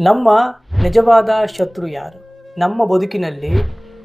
ನಮ್ಮ ನಿಜವಾದ ಶತ್ರು ಯಾರು? ನಮ್ಮ ಬದುಕಿನಲ್ಲಿ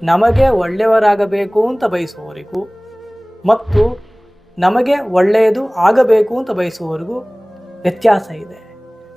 ನಮಗೆ ಒಳ್ಳೆಯವರಾಗಬೇಕು ಅಂತ ಬಯಸುವವರಿಗೂ ಮತ್ತು ನಮಗೆ ಒಳ್ಳೆಯದು ಆಗಬೇಕು ಅಂತ ಬಯಸುವವರಿಗೂ ವ್ಯತ್ಯಾಸ ಇದೆ.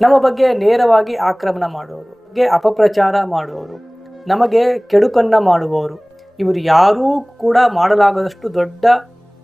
ನಮ್ಮ ಬಗ್ಗೆ ನೇರವಾಗಿ ಆಕ್ರಮಣ ಮಾಡುವವರು ಅಪಪ್ರಚಾರ ಮಾಡುವವರು, ನಮಗೆ ಕೆಡುಕನ್ನು ಮಾಡುವವರು, ಇವರು ಯಾರೂ ಕೂಡ ಮಾಡಲಾಗದಷ್ಟು ದೊಡ್ಡ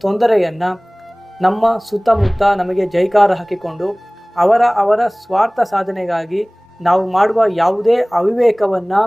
ತೊಂದರೆಯನ್ನು ನಮ್ಮ ಸುತ್ತಮುತ್ತ ನಮಗೆ ಜೈಕಾರ ಹಾಕಿಕೊಂಡು ಅವರ ಅವರ ಸ್ವಾರ್ಥ ಸಾಧನೆಗಾಗಿ ನಾವು ಮಾಡುವ ಯಾವುದೇ ಅವಿವೇಕವನ್ನು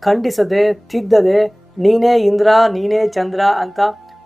ಖಂಡಿಸದೆ, ತಿದ್ದದೆ, ನೀನೇ ಇಂದ್ರ, ನೀನೇ ಚಂದ್ರ ಅಂತ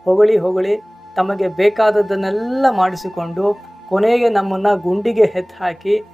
ಹೊಗಳಿ ಹೊಗಳಿ ತಮಗೆ ಬೇಕಾದದ್ದನ್ನೆಲ್ಲ ಮಾಡಿಸಿಕೊಂಡು ಕೊನೆಗೆ ನಮ್ಮನ್ನು ಗುಂಡಿಗೆ ಹೆತ್ತು ಹಾಕಿ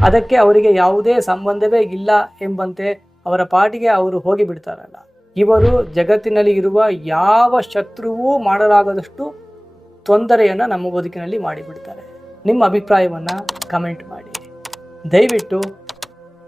ಅದಕ್ಕೆ ಅವರಿಗೆ ಯಾವುದೇ ಸಂಬಂಧವೇ ಇಲ್ಲ ಎಂಬಂತೆ ಅವರ ಪಾಟಿಗೆ ಅವರು ಹೋಗಿಬಿಡ್ತಾರಲ್ಲ ಇವರು ಜಗತ್ತಿನಲ್ಲಿ ಇರುವ ಯಾವ ಶತ್ರುವೂ ಮಾಡಲಾಗದಷ್ಟು ತೊಂದರೆಯನ್ನು ನಮ್ಮ ಬದುಕಿನಲ್ಲಿ ಮಾಡಿಬಿಡ್ತಾರೆ. ನಿಮ್ಮ ಅಭಿಪ್ರಾಯವನ್ನು ಕಮೆಂಟ್ ಮಾಡಿ. ದಯವಿಟ್ಟು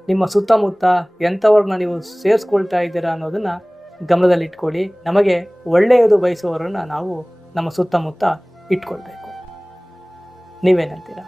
ನಿಮ್ಮ ಸುತ್ತಮುತ್ತ ಎಂಥವ್ರನ್ನ ನೀವು ಸೇರಿಸ್ಕೊಳ್ತಾ ಇದ್ದೀರಾ ಅನ್ನೋದನ್ನು ಗಮನದಲ್ಲಿಟ್ಕೊಳ್ಳಿ. ನಮಗೆ ಒಳ್ಳೆಯದು ಬಯಸುವವರನ್ನು ನಾವು ನಮ್ಮ ಸುತ್ತಮುತ್ತ ಇಟ್ಕೊಳ್ಬೇಕು. ನೀವೇನಂತೀರಾ